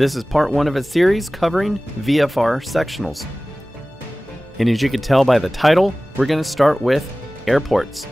This is part one of a series covering VFR sectionals. And as you can tell by the title, we're going to start with airports,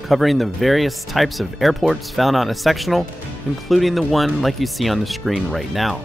covering the various types of airports found on a sectional, including the one like you see on the screen right now.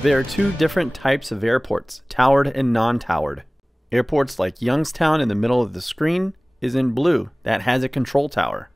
There are two different types of airports, towered and non-towered. Airports like Youngstown in the middle of the screen is in blue, that has a control tower.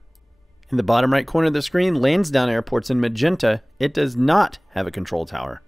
In the bottom right corner of the screen, Lansdowne Airport's in magenta, it does not have a control tower.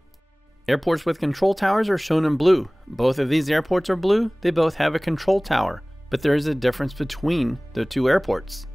Airports with control towers are shown in blue. Both of these airports are blue, they both have a control tower, but there is a difference between the two airports.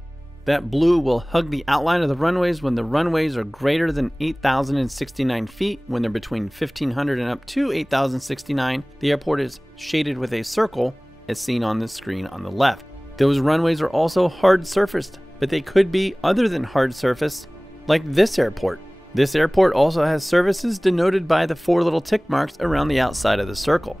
That blue will hug the outline of the runways when the runways are greater than 8,069 feet. When they're between 1,500 and up to 8,069, the airport is shaded with a circle as seen on the screen on the left. Those runways are also hard surfaced, but they could be other than hard surface, like this airport. This airport also has services denoted by the four little tick marks around the outside of the circle.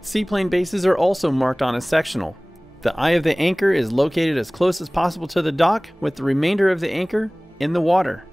Seaplane bases are also marked on a sectional. The eye of the anchor is located as close as possible to the dock, with the remainder of the anchor in the water.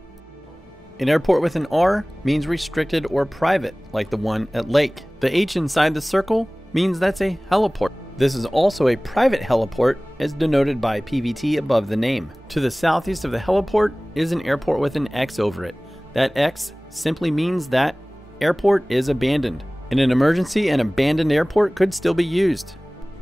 An airport with an R means restricted or private, like the one at Lake. The H inside the circle means that's a heliport. This is also a private heliport as denoted by PVT above the name. To the southeast of the heliport is an airport with an X over it. That X simply means that airport is abandoned. In an emergency, an abandoned airport could still be used.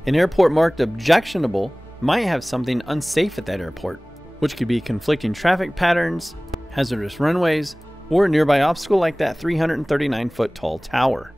An airport marked objectionable might have something unsafe at that airport, which could be conflicting traffic patterns, hazardous runways, or a nearby obstacle like that 339 foot tall tower.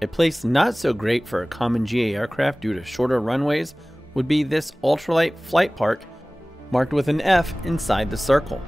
A place not so great for a common GA aircraft due to shorter runways would be this ultralight flight park marked with an F inside the circle.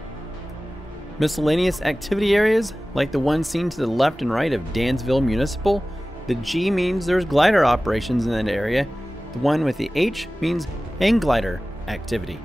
Miscellaneous activity areas, like the one seen to the left and right of Dansville Municipal, the G means there's glider operations in that area. The one with the H means hang glider activity.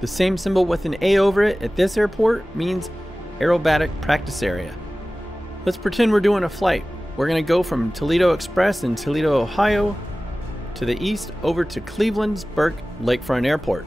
The same symbol with an A over it at this airport means aerobatic practice area. Let's pretend we're doing a flight. We're going to go from Toledo Express in Toledo, Ohio to the east over to Cleveland's Burke Lakefront Airport.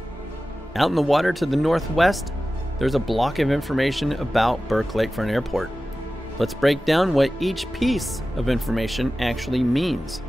Out in the water to the northwest, there's a block of information about Burke Lakefront Airport. Let's break down what each piece of information actually means.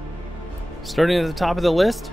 Starting at the top of the list,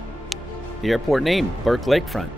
the airport name, Burke Lakefront.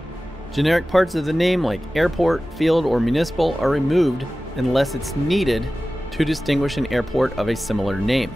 Generic parts of the name like airport, field, or municipal are removed unless it's needed to distinguish an airport of a similar name.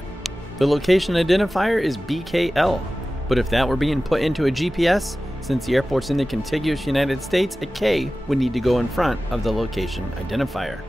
The location identifier is BKL, but if that were being put into a GPS, since the airport's in the contiguous United States, a K would need to go in front of the location identifier.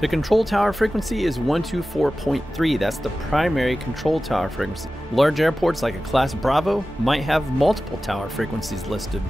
The control tower frequency is 124.3, that's the primary control tower frequency. Large airports like a Class Bravo might have multiple tower frequencies listed.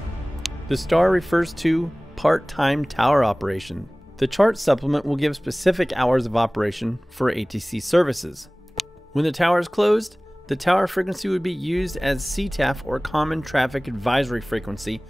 The star refers to part-time tower operation. The chart supplement will give specific hours of operation for ATC services. When the tower is closed, the tower frequency would be used as CTAF or Common Traffic Advisory Frequency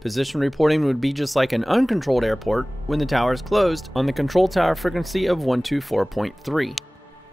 Position reporting would be just like an uncontrolled airport when the tower is closed on the control tower frequency of 124.3.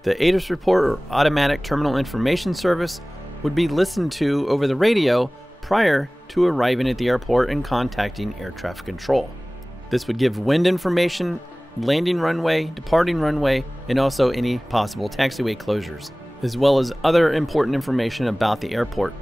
The ATIS report or Automatic Terminal Information Service would be listened to over the radio prior to arriving at the airport and contacting air traffic control. This would give wind information, landing runway, departing runway, and also any possible taxiway closures, as well as other important information about the airport.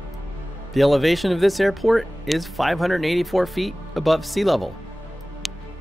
The elevation of this airport is 584 feet above sea level.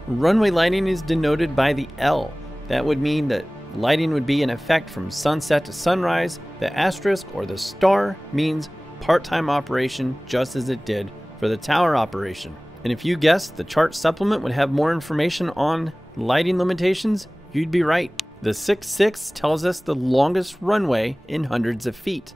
Runway lighting is denoted by the L. That would mean that lighting would be in effect from sunset to sunrise. The asterisk or the star means part-time operation just as it did for the tower operation. And if you guessed the chart supplement would have more information on lighting limitations, you'd be right. The 6.6 tells us the longest runway in hundreds of feet.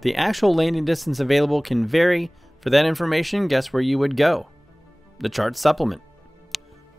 The actual landing distance available can vary. For that information, guess where you would go? The chart supplement.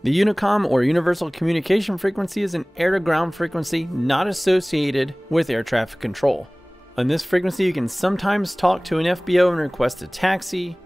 The Unicom or Universal Communication Frequency is an air-to-ground frequency not associated with air traffic control. On this frequency, you can sometimes talk to an FBO and request a taxi,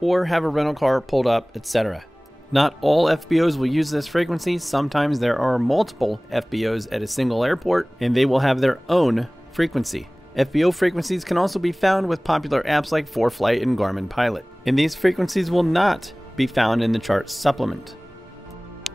or have a rental car pulled up, etc. Not all FBOs will use this frequency. Sometimes there are multiple FBOs at a single airport, and they will have their own frequency. FBO frequencies can also be found with popular apps like ForeFlight and Garmin Pilot, and these frequencies will not be found in the chart supplement.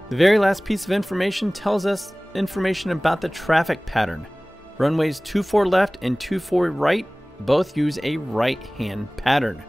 The very last piece of information tells us information about the traffic pattern. Runways 24 left and 24 right both use a right hand pattern.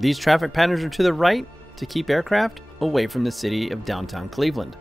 These traffic patterns are to the right to keep aircraft away from the city of downtown Cleveland.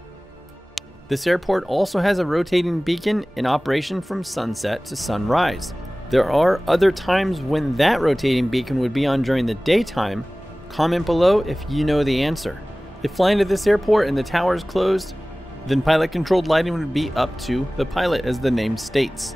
This airport also has a rotating beacon in operation from sunset to sunrise. There are other times when that rotating beacon would be on during the daytime. Comment below if you know the answer. If flying to this airport and the tower is closed, then pilot controlled lighting would be up to the pilot as the name states.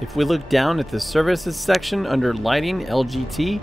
If we look down at the services section under lighting LGT,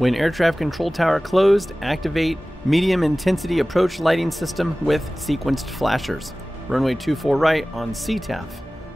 when air traffic control tower closed, activate medium intensity approach lighting system with sequenced flashers. Runway 24 right on CTAF,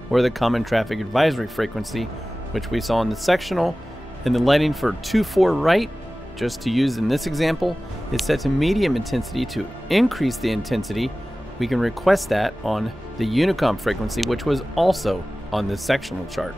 or the common traffic advisory frequency, which we saw in the sectional, and the lighting for 24 right, just to use in this example, is set to medium intensity to increase the intensity we can request that on the Unicom frequency, which was also on the sectional chart.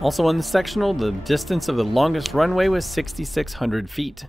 Also on the sectional, the distance of the longest runway was 6,600 feet.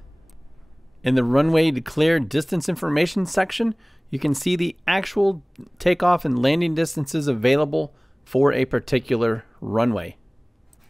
In the runway declared distance information section, you can see the actual takeoff and landing distances available for a particular runway.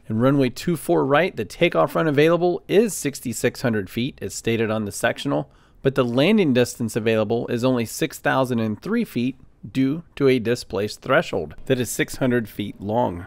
In runway 24 right, the takeoff run available is 6,600 feet as stated on the sectional, but the landing distance available is only 6,003 feet due to a displaced threshold that is 600 feet long.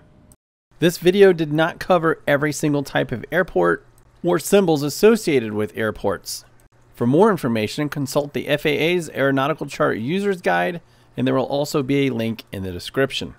This video did not cover every single type of airport or symbols associated with airports. For more information, consult the FAA's Aeronautical Chart User's Guide, and there will also be a link in the description.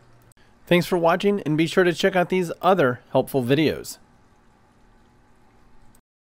Thanks for watching, and be sure to check out these other helpful videos.